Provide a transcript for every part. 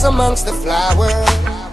amongst the flowers.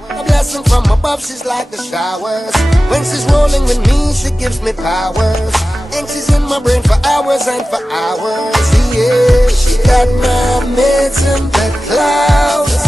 A blessing from above, she's like the showers. When she's rolling with me, she gives me powers. And she's in my brain for hours and for hours. Yeah, she got my mitts in the clouds.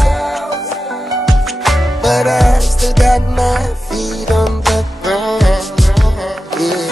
But I still got my feet on the ground. Yeah.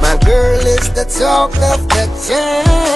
My girl is the talk of the town.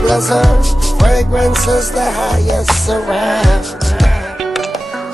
Plus her fragrance is the highest around.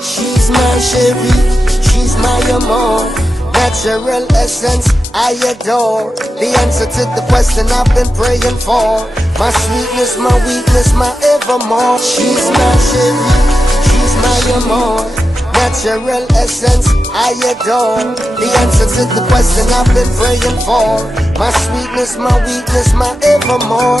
She's my Cherie, she's my amour. Natural essence I adore. The answer to the question I've been praying for. My sweetness, my weakness, my evermore. She's my Cherie, she's my amour. Natural essence I adore. The answer to the question I've been praying for. My sweetness, my weakness, my evermore.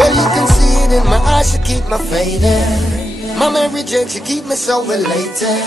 Well, you can see eyes, she keep me faded. My Mary Jane, she keep me so related.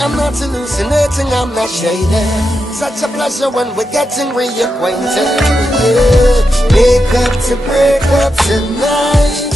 I'm not hallucinating, I'm not shaded. Such a pleasure when we're getting reacquainted. Yeah. Make up to break up tonight.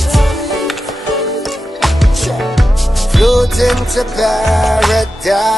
Floating to paradise.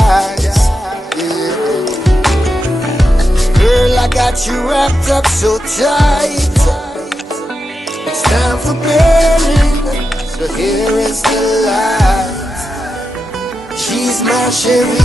Girl, I got you wrapped up so tight. It's time for burning, so here is the light. She's my Cherie,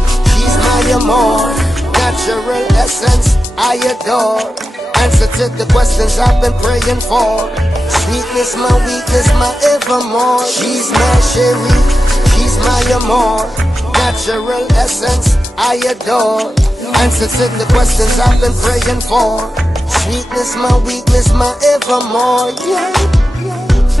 she's my amour. Natural essence I adore. Answer to the questions I've been praying for. Sweetness, my weakness, my evermore. She's my Cherie, she's my amour. Natural essence I adore. Answer to the questions I've been praying for. Sweetness, my weakness, my evermore. Yeah.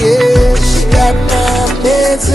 Yeah, she got my meds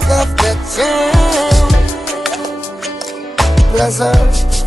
talk of the town. Her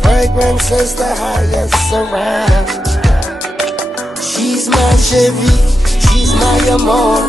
fragrance is the highest around. She's my Cherie, she's my amour.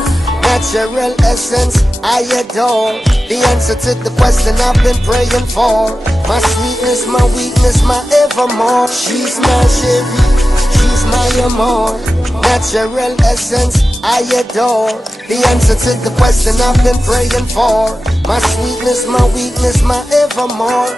Natural essence I adore. The answer to the question I've been praying for. My sweetness, my weakness, my evermore. She's my Cherie, she's my amour. Natural essence I adore. The answer to the question I've been praying for. My sweetness, my weakness, my evermore.